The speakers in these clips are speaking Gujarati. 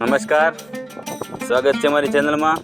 નમસ્કાર. સ્વાગત છે મારી ચેનલમાં.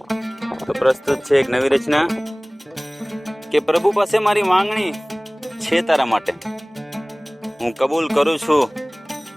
તો પ્રસ્તુત છે એક નવી રચના કે પ્રભુ પાસે મારી માંગણી છે તારા માટે. હું કબૂલ કરું છું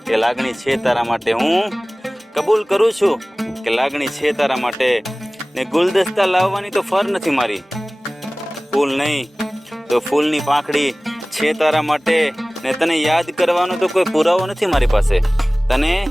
કે લાગણી છે તારા માટે. હું કબૂલ કરું છું કે લાગણી છે તારા માટે. ને ગુલદસ્તા લાવવાની તો ફર નથી મારી. ફૂલ નહીં તો ફૂલની પાંખડી છે તારા માટે. ને તને યાદ કરવાનો તો કોઈ પુરાવો નથી મારી પાસે. તને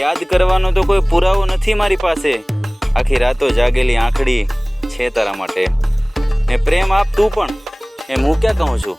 યાદ કરવાનો તો કોઈ પુરાવો નથી મારી પાસે. આખી રાતો જાગેલી આંખડી છે તારા માટે. ને પ્રેમ આપ તું પણ, એમ હું ક્યાં કહું છું?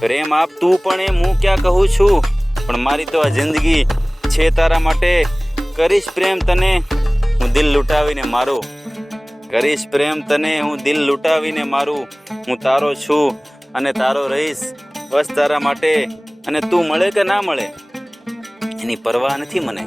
પ્રેમ આપ તું પણ, એમ હું ક્યાં કહું છું? પણ મારી તો આ જિંદગી છે તારા માટે. કરીશ પ્રેમ તને, હું દિલ લૂંટાવીને મારું. કરીશ પ્રેમ તને, હું દિલ લૂંટાવીને મારું. હું તારો છું અને તારો રહીશ. બસ તારા માટે અને તું મળે કે ના મળે? એની પરવા નથી મને.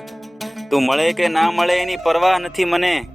તું મળે કે ના મળે એની પરવા નથી મને.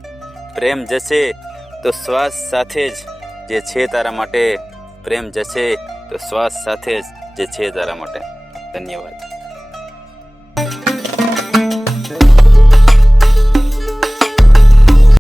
પ્રેમ જશે તો શ્વાસ સાથે જ જે છે તારા માટે. પ્રેમ જશે તો શ્વાસ સાથે જ જે છે તારા માટે. ધન્યવાદ.